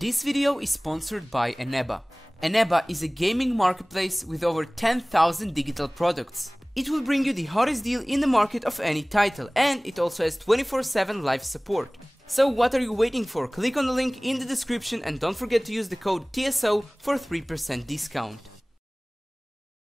This video is sponsored by Eneba. Eneba is a gaming marketplace with over 10,000 digital products. It will bring you the hottest deal in the market of any title and it also has 24-7 live support. So what are you waiting for? Click on the link in the description and don't forget to use the code TSO for 3% discount.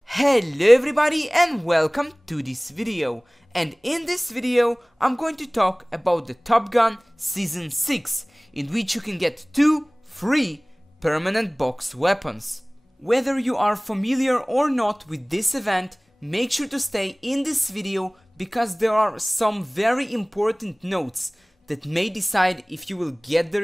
Hello everybody and welcome to this video. And in this video I'm going to talk about the Top Gun Season 6 in which you can get two free permanent box weapons. Whether you are familiar or not with this event, make sure to stay in this video because there are some very important notes that may decide if you will get the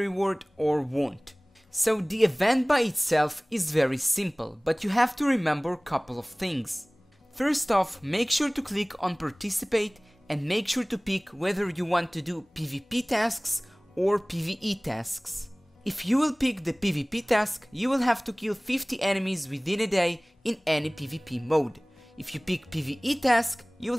reward or won't. So the event by itself is very simple, but you have to remember a couple of things. First off, make sure to click on participate and make sure to pick whether you want to do PvP tasks or PvE tasks. If you will pick the PvP task, you will have to kill 50 enemies within a day in any PvP mode. If you pick PvE task, you will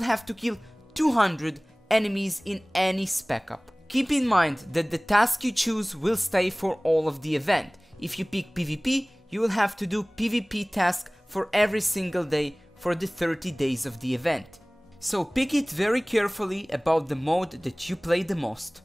have to kill 200 enemies in any spec op. Keep in mind that the task you choose will stay for all of the event. If you pick PvP, you will have to do PvP task for every single day for the 30 days of the event. So pick it very carefully about the mode that you play the most.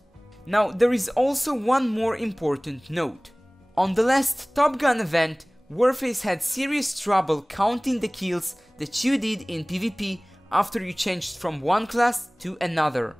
Now there is also one more important note. On the last Top Gun event, Warface had serious trouble counting the kills that you did in PvP after you changed from one class to another.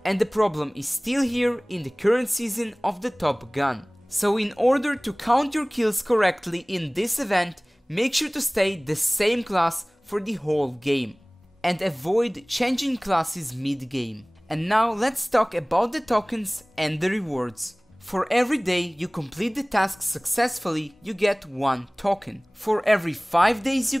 And the problem is still here in the current season of the Top Gun. So in order to count your kills correctly in this event, make sure to stay the same class for the whole game. And avoid changing classes mid-game. And now let's talk about the tokens and the rewards. For every day you complete the task successfully, you get 1 token. For every 5 days you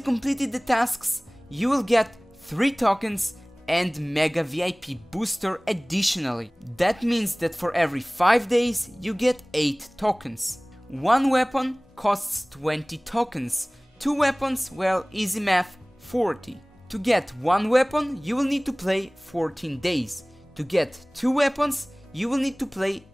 completed the tasks, you will get 3 tokens and Mega VIP booster additionally. That means that for every 5 days you get 8 tokens. One weapon costs 20 tokens, two weapons, well easy math, 40. To get one weapon you will need to play 14 days, to get 2 weapons, you will need to play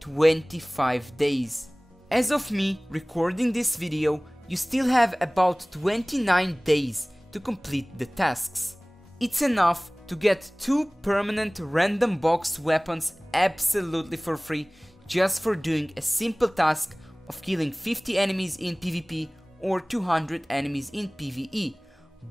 25 days. As of me recording this video, you still have about 29 days to complete the tasks. It's enough to get 2 permanent random box weapons absolutely for free just for doing a simple task of killing 50 enemies in PvP or 200 enemies in PvE.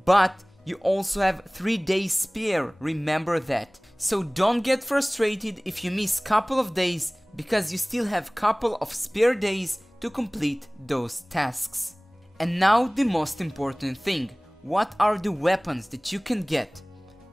But you also have 3 days spare, remember that. So don't get frustrated if you miss couple of days because you still have couple of spare days to complete those tasks. And now the most important thing, what are the weapons that you can get?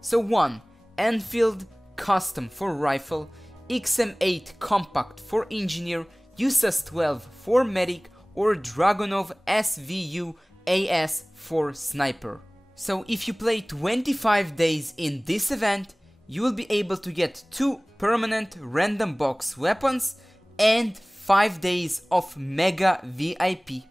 So 1. Enfield Custom for Rifle, XM8 Compact for Engineer, USAS 12 for Medic or Dragunov SVU AS for Sniper. So if you play 25 days in this event, you will be able to get 2 permanent random box weapons and 5 days of Mega VIP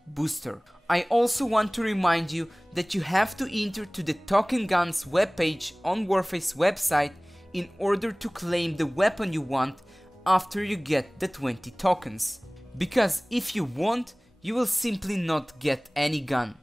booster. I also want to remind you that you have to enter to the Token Guns webpage on Warface website in order to claim the weapon you want after you get the 20 tokens. Because if you won't, you will simply not get any gun.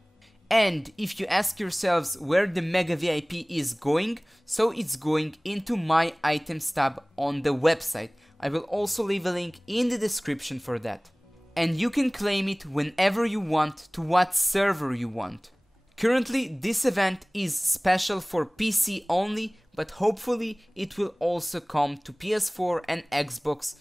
And if you ask yourselves where the Mega VIP is going, so it's going into my items tab on the website. I will also leave a link in the description for that. And you can claim it whenever you want to what server you want. Currently this event is special for PC only, but hopefully it will also come to PS4 and Xbox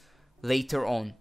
later on.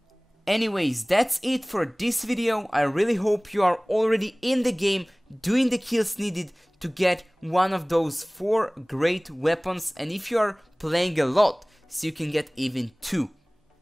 Anyways, that's it for this video. I really hope you are already in the game doing the kills needed to get one of those 4 great weapons and if you are playing a lot, so you can get even 2.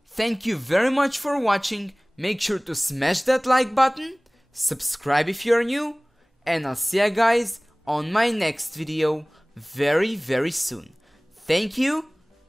Thank you very much for watching, make sure to smash that like button, subscribe if you're new, and I'll see you guys on my next video very very soon. Thank you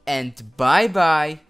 and bye bye.